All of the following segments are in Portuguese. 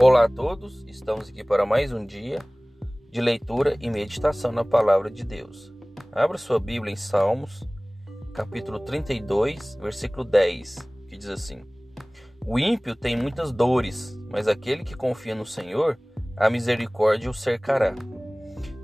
Olá a todos, estamos aqui para mais um dia de leitura e meditação na palavra de Deus. Abra sua Bíblia em Salmos, capítulo 32, versículo 10, que diz assim: O ímpio tem muitas dores, mas aquele que confia no Senhor, a misericórdia o cercará.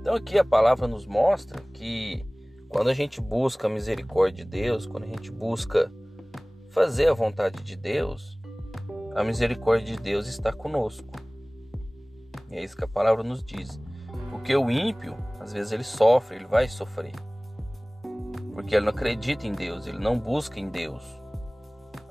Então aqui a palavra nos mostra que quando a gente busca a misericórdia de Deus, quando a gente busca fazer a vontade de Deus, a misericórdia de Deus está conosco. E é isso que a palavra nos diz. Porque o ímpio, às vezes ele sofre, ele vai sofrer. Porque ele não acredita em Deus, ele não busca em Deus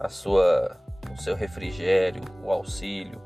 a sua o seu refrigério, o auxílio.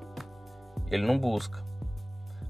Ele não busca.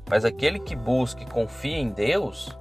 Mas aquele que busca e confia em Deus,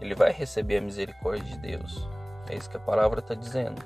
ele vai receber a misericórdia de Deus. É isso que a palavra está dizendo.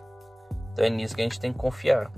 Então é nisso que a gente tem que confiar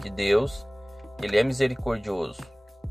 que Deus, ele é misericordioso.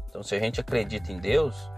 Então, se a gente acredita em Deus,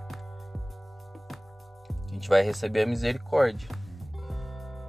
a gente vai receber a misericórdia.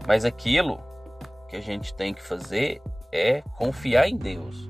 Mas aquilo que a gente tem que fazer é confiar em Deus.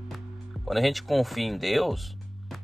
Quando a gente confia em Deus,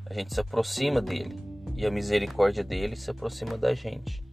a gente se aproxima dele e a misericórdia dele se aproxima da gente.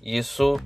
Isso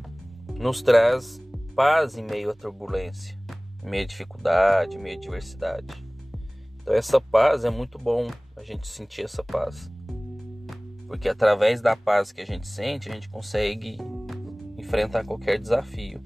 nos traz paz em meio à turbulência, em meio à dificuldade, em meio à adversidade. Então essa paz é muito bom a gente sentir essa paz. Porque através da paz que a gente sente, a gente consegue enfrentar qualquer desafio.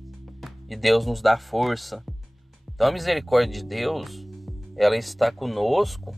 E Deus nos dá força. Então a misericórdia de Deus, ela está conosco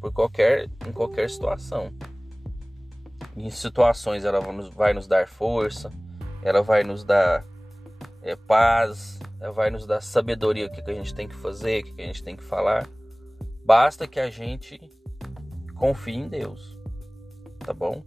por qualquer em qualquer situação. Em situações ela vai nos, vai nos dar força, ela vai nos dar é, paz, ela vai nos dar sabedoria o que, que a gente tem que fazer, o que, que a gente tem que falar. Basta que a gente confie em Deus, tá bom?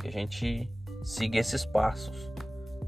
Que a gente siga esses passos,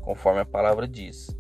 conforme a palavra diz,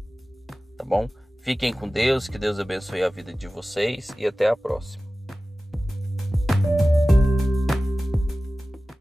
tá bom? Fiquem com Deus, que Deus abençoe a vida de vocês e até a próxima.